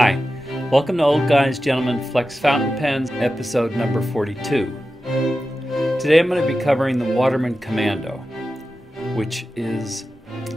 Hi, welcome to Old Guys Gentlemen Flex Fountain Pens, episode number 42. Today I'm going to be covering the Waterman Commando, which is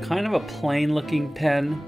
kind of a plain looking pen,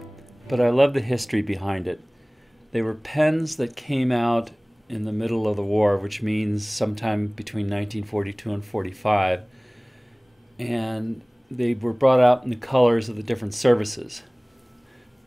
but I love the history behind it. They were pens that came out in the middle of the war, which means sometime between 1942 and 45, and they were brought out in the colors of the different services.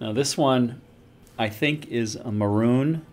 Now, this one I think is a maroon.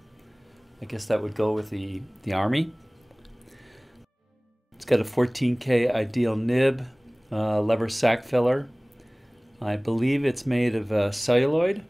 I guess that would go with the, the Army. It's got a 14K ideal nib, uh, lever sac filler. I believe it's made of uh, celluloid.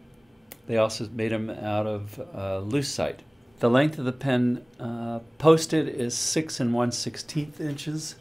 They also made them out of uh, lucite. The length of the pen uh, posted is 6 and 1 16th inches,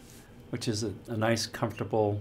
which is a, a nice, comfortable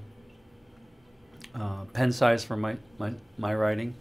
uh, pen size for my, my, my writing.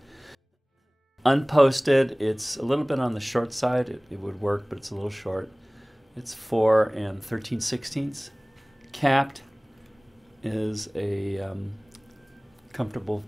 Unposted, it's a little bit on the short side. It, it would work, but it's a little short. It's 4 and 13 sixteenths. Capped is a um, comfortable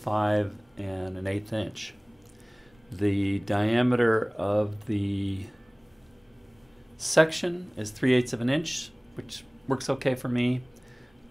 5 and an eighth inch. The diameter of the section is 3 eighths of an inch, which works okay for me.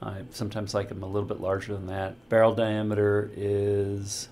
I sometimes like them a little bit larger than that. Barrel diameter is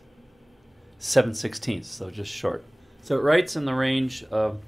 7 sixteenths, so just short. So it writes in the range of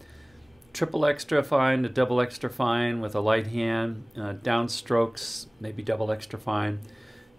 triple extra fine to double extra fine with a light hand, uh, downstrokes maybe double extra fine,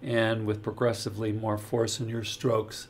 and with progressively more force in your strokes,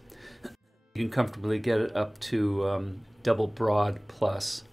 you can comfortably get it up to um, double broad plus.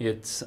It's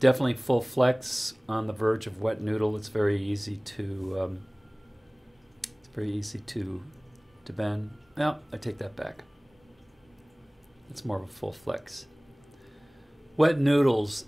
definitely full flex on the verge of wet noodle. It's very easy to um, it's very easy to to bend. No, I take that back. It's more of a full flex. Wet noodles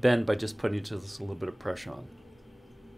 bend by just putting just a little bit of pressure on.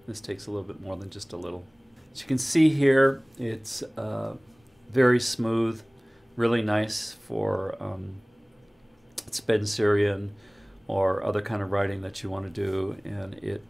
This takes a little bit more than just a little. As you can see here, it's uh, very smooth, really nice for um, Spencerian or other kind of writing that you want to do, and it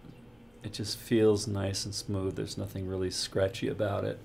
it just feels nice and smooth. There's nothing really scratchy about it.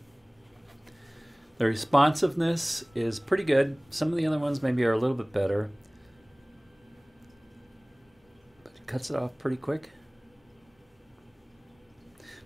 The responsiveness is pretty good. Some of the other ones maybe are a little bit better. But it cuts it off pretty quick.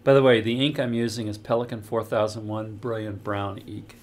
By the way, the ink I'm using is Pelikan 4001 Brilliant Brown ink.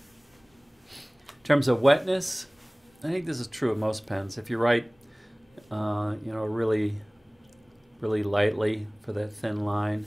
In terms of wetness, I think this is true of most pens. If you write, uh, you know, really, really lightly for that thin line,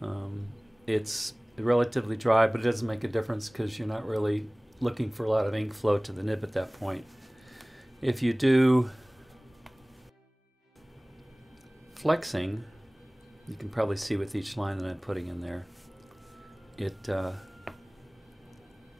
um, it's relatively dry, but it doesn't make a difference because you're not really looking for a lot of ink flow to the nib at that point. If you do flexing, you can probably see with each line that I'm putting in there, it uh,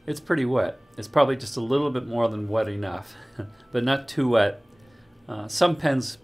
it's pretty wet. It's probably just a little bit more than wet enough, but not too wet. Uh, some pens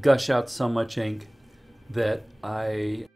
gush out so much ink that I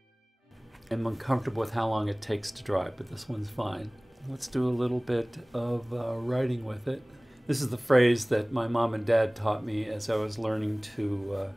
am uncomfortable with how long it takes to dry, but this one's fine. Let's do a little bit of uh, writing with it. This is the phrase that my mom and dad taught me as I was learning to uh,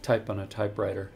type on a typewriter.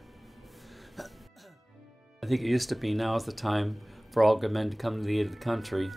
I think it used to be now is the time for all good men to come to the aid of the country.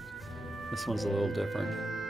This one's a little different.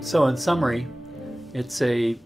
So in summary, it's a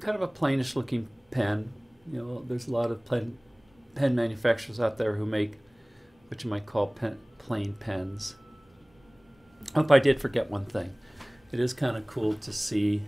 kind of a plainish looking pen. You know, there's a lot of pen, pen manufacturers out there who make what you might call pen, plain pens. I hope I did forget one thing. It is kind of cool to see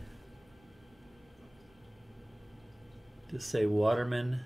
to say Waterman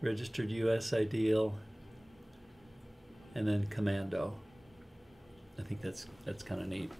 registered US ideal and then commando. I think that's that's kind of neat.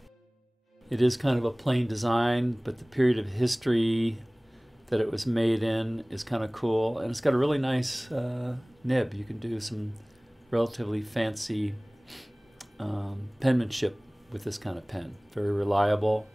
It is kind of a plain design, but the period of history that it was made in is kind of cool, and it's got a really nice uh, nib. You can do some relatively fancy um, penmanship with this kind of pen. Very reliable.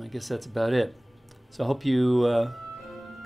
I guess that's about it. So I hope you uh,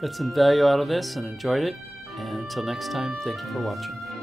got some value out of this and enjoyed it. And until next time, thank you for watching.